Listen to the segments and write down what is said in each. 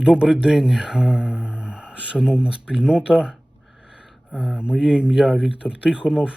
Добрий день, е, шановна спільнота. Е, Моє ім'я Віктор Тихонов,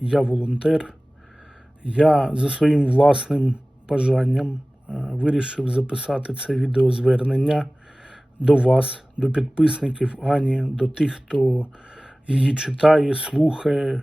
я волонтер. Я за своїм власним бажанням е, вирішив записати це відеозвернення до вас, до підписників Ані, до тих, хто її читає, слухає,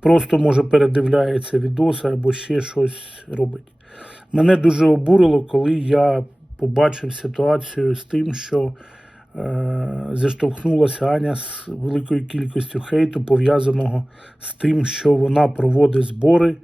просто може передивляється відоси або ще щось робить. Мене дуже обурило, коли я побачив ситуацію з тим, що е, зіштовхнулася Аня з великою кількістю хейту, пов'язаного з тим, що вона проводить збори,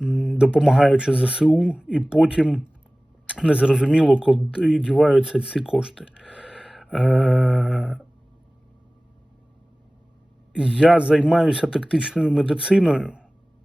допомагаючи ЗСУ, і потім незрозуміло, куди діваються ці кошти. Е, я займаюся тактичною медициною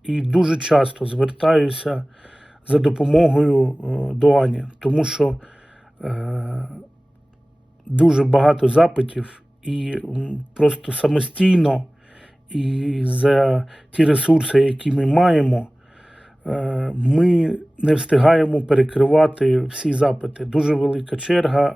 і дуже часто звертаюся за допомогою е, до Ані, тому що е, дуже багато запитів, і просто самостійно і за ті ресурси, які ми маємо, е, ми не встигаємо перекривати всі запити. Дуже велика черга.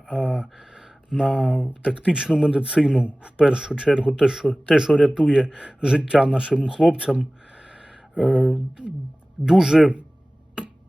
На тактичну медицину, в першу чергу, те, що, те, що рятує життя нашим хлопцям, дуже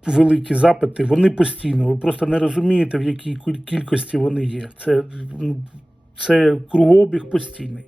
великі запити, вони постійно. Ви просто не розумієте, в якій кількості вони є. Це, ну, це кругообіг постійний.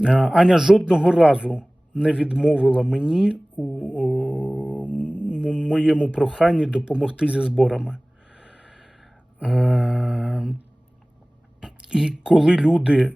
Е, Аня жодного разу не відмовила мені у, у моєму проханні допомогти зі зборами. Е, І коли люди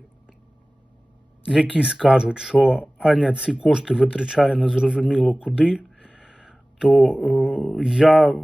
якісь кажуть, що Аня ці кошти витрачає незрозуміло куди, то е, я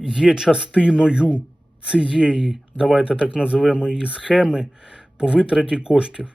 є частиною цієї, давайте так називемо її схеми по витраті коштів.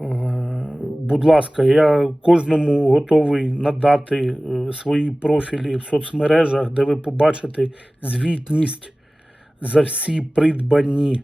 Е, Будь ласка, я кожному готовий надати е, свої профілі в соцмережах, де ви побачите звітність за всі придбані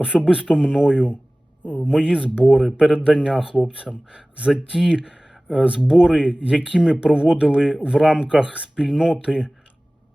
особисто мною, мої збори, передання хлопцям, за ті збори, які ми проводили в рамках спільноти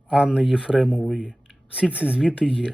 Анни Єфремової. Всі ці звіти є.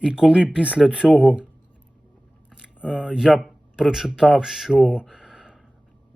І коли після цього е, я прочитав, що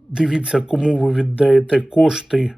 дивіться, кому ви віддаєте кошти,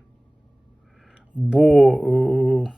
бо е,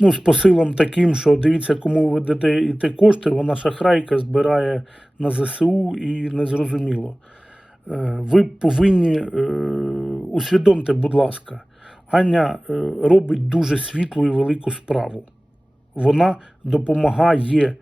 ну, з посилом таким, що дивіться, кому ви даєте кошти, вона шахрайка збирає на ЗСУ і незрозуміло. Е, Ви повинні е, усвідомте, будь ласка, Аня е, робить дуже світлу і велику справу. Вона допомагає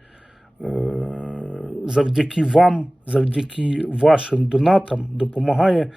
завдяки вам, завдяки вашим донатам, допомагає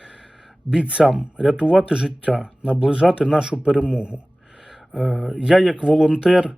бійцям рятувати життя, наближати нашу перемогу. Я, як волонтер,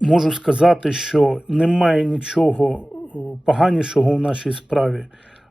можу сказати, що немає нічого поганішого в нашій справі,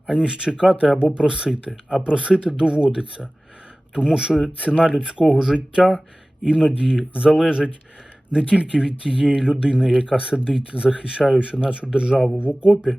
аніж чекати або просити. А просити доводиться, тому що ціна людського життя іноді залежить не тільки від тієї людини, яка сидить, захищаючи нашу державу в окопі,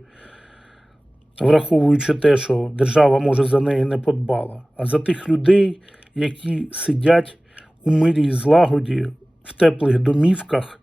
враховуючи те, що держава може за неї не подбала, а за тих людей, які сидять у мирі і злагоді в теплих домівках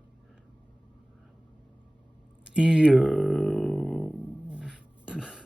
і, е,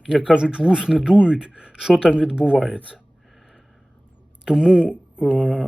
як кажуть, вус не дують, що там відбувається. Тому е,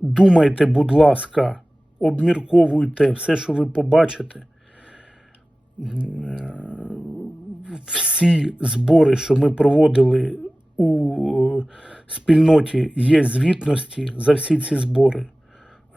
думайте, будь ласка, обмірковуйте все, що ви побачите. Е, Всі збори, що ми проводили у е, спільноті, є звітності за всі ці збори.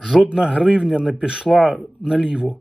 Жодна гривня не пішла наліво.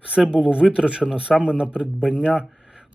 Все було витрачено саме на придбання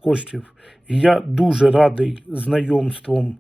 коштів. І я дуже радий знайомством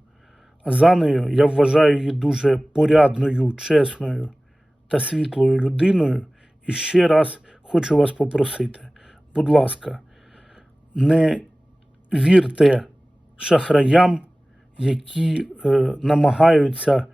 з Анею. Я вважаю її дуже порядною, чесною та світлою людиною. І ще раз хочу вас попросити, будь ласка, не вірте шахраям, які е, намагаються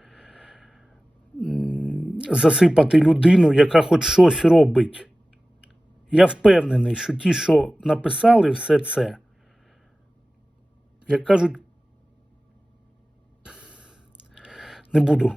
засипати людину, яка хоч щось робить. Я впевнений, що ті, що написали все це, як кажуть, не буду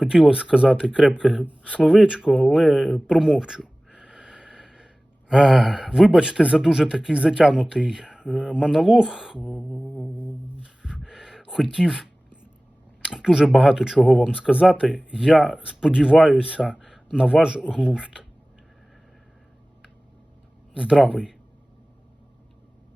Хотілося сказати крепке словечко, але промовчу. Вибачте за дуже такий затягнутий е, монолог. Хотів дуже багато чого вам сказати. Я сподіваюся на ваш глузд. Здравий.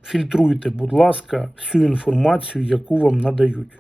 Фільтруйте, будь ласка, всю інформацію, яку вам надають.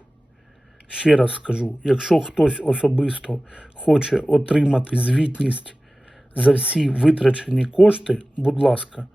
Ще раз скажу: якщо хтось особисто хоче отримати звітність за всі витрачені кошти, будь ласка,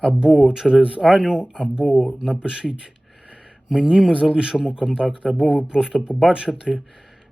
або через Аню, або напишіть мені, ми залишимо контакт, або ви просто побачите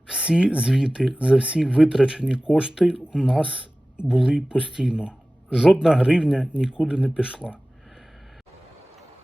всі звіти за всі витрачені кошти у нас були постійно. Жодна гривня нікуди не пішла.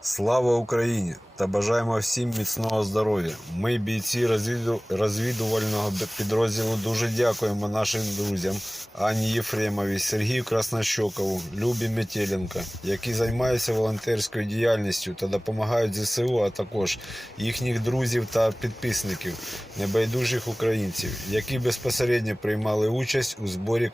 Слава Україні та бажаємо всім міцного здоров'я. Ми, бійці розвіду- розвідувального підрозділу, дуже дякуємо нашим друзям Ані Єфремовій, Сергію Краснощокову, Любі Метєленко, які займаються волонтерською діяльністю та допомагають ЗСУ, а також їхніх друзів та підписників, небайдужих українців, які безпосередньо приймали участь у зборі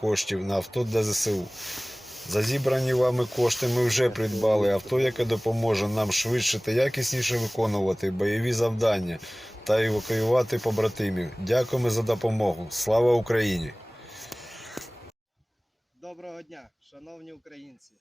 коштів на авто для ЗСУ. За зібрані вами кошти ми вже придбали авто, яке допоможе нам швидше та якісніше виконувати бойові завдання та евакуювати побратимів. Дякуємо за допомогу. Слава Україні! Доброго дня, шановні українці.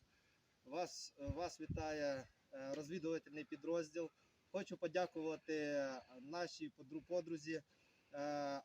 Вас, вас вітає е, розвідувальний підрозділ. Хочу подякувати е, нашій подру- подрузі е,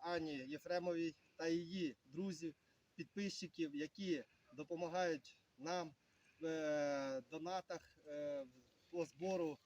Ані Єфремовій та її друзів, підписчиків, які допомагають нам в е, донатах е, по збору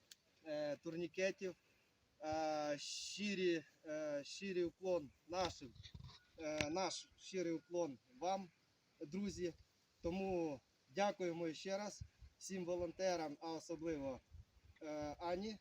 е, турнікетів. Е, Щирі, е, щирий уклон нашим, е, наш щирий уклон вам, друзі. Тому дякуємо ще раз всім волонтерам, а особливо е, Ані.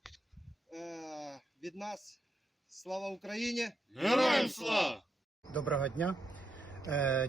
Е, від нас слава Україні! Героям слава! Доброго дня.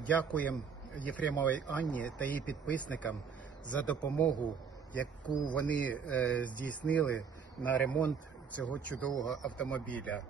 Дякуємо Єфремовій Анні та її підписникам за допомогу, яку вони е, здійснили на ремонт цього чудового автомобіля.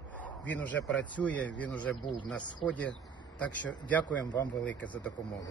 Він уже працює, він уже був на сході. Так що дякуємо вам велике за допомогу.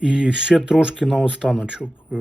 І ще трошки наостаночок. Е,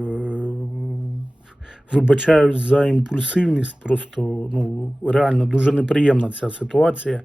Вибачаюсь за імпульсивність, просто ну, реально дуже неприємна ця ситуація.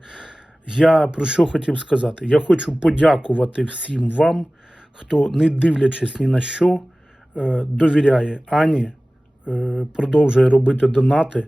Я про що хотів сказати? Я хочу подякувати всім вам, хто, не дивлячись ні на що, е, довіряє Ані, е, продовжує робити донати,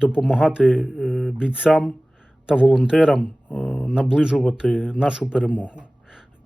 допомагати е, бійцям та волонтерам наближувати нашу перемогу.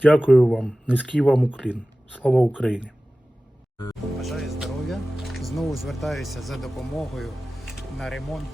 Дякую вам, низький вам уклін. Слава Україні! Бажаю здоров'я. Знову звертаюся за допомогою на ремонт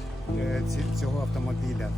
цього автомобіля.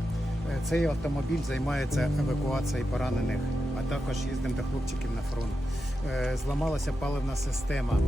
Е, Цей автомобіль займається евакуацією поранених, а також їздимо до хлопчиків на фронт. Е, Зламалася паливна система.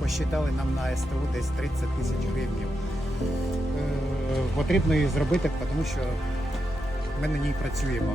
Посчитали нам на СТО десь 30 тисяч гривень. Потрібно її зробити, тому що ми на ній працюємо.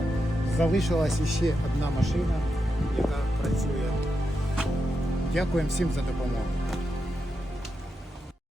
Залишилась ще одна машина, яка працює. Дякуємо всім за допомогу.